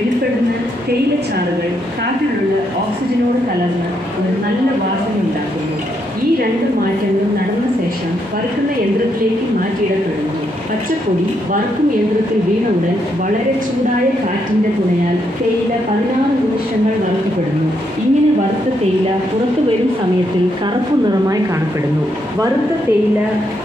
വെളിപ്പെടുന്ന തേയിലച്ചാറുകൾ കാറ്റിലുള്ള ഓക്സിജനോട് കലർന്ന് ഒരു നല്ല വാസനയുണ്ടാക്കുന്നു ഈ രണ്ട് മാറ്റങ്ങൾ നടന്ന ശേഷം വറുക്കുന്ന യന്ത്രത്തിലേക്ക് മാറ്റിയിടപ്പെടുന്നു. പച്ചപ്പൊടി വറുക്കും യന്ത്രത്തിൽ വീണ ഉടൻ വളരെ ചൂടായ കാറ്റിന്റെ തുണയാൽ തേയില പതിനാറ് നിമിഷങ്ങൾ വറുക്കപ്പെടുന്നു. ഇങ്ങനെ വറുത്ത തേയില പുറത്തു വരും സമയത്തിൽ കറുപ്പ് നിറമായി കാണപ്പെടുന്നു. വറുത്ത തേയില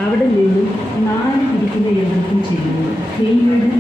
അവിടെ നിന്നും നാല് പിടിക്കുന്ന യന്ത്രത്തിൽ ചെയ്യുന്നു. തേയിലയുടെ